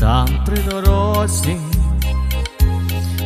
там при дорозі,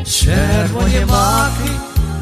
червоні маки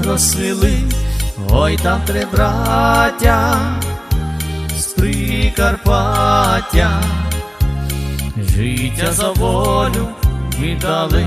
розсвіли, ой там три браття з Прикарпаття, життя за волю віддали,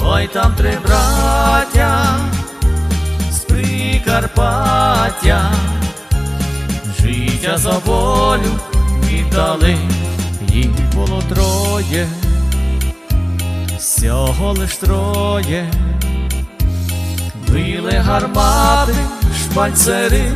ой там три браття з Прикарпаття, життя за волю віддали. Їм було троє всього лиш троє, били гармати, шпальцери,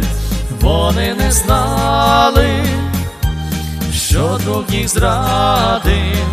вони не знали, що друг їх зрадив,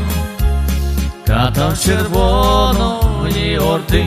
катав червоної орди,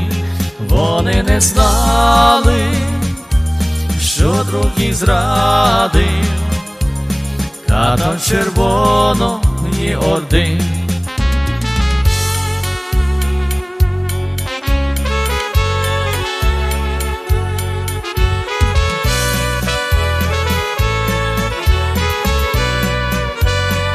вони не знали, що друг їх зрадив, катав червоної орди.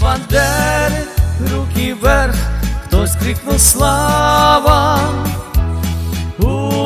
Бандери, руки вверх, хтось крикнув слава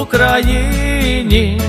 Україні,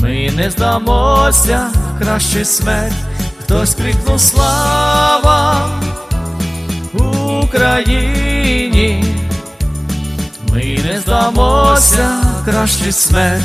ми не здамося, краще смерть, хтось крикнув слава Україні. Ми не здамося, краще смерть,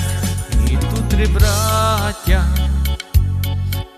і тут три браття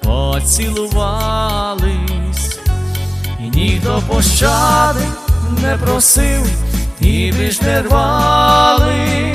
поцілувались, і ніхто пощади не просив, і більш не рвалися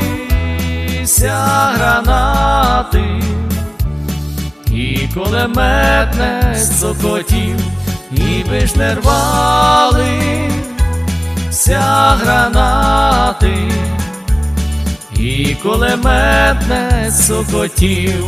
гранати, і кулемет не цокотів, і більш не рвали вся гранати, і кулемет не сокотів.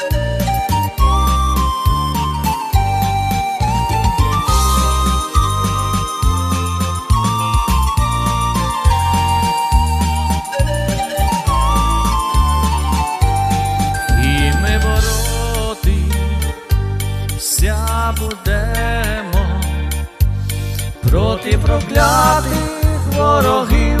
Проти проклятих ворогів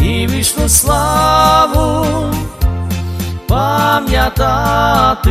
і вічну славу пам'ятати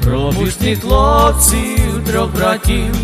про мужніх хлопців, трьох братів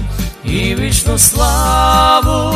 і вічну славу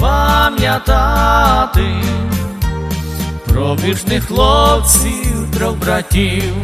пам'ятати про вічних хлопців, трьох братів.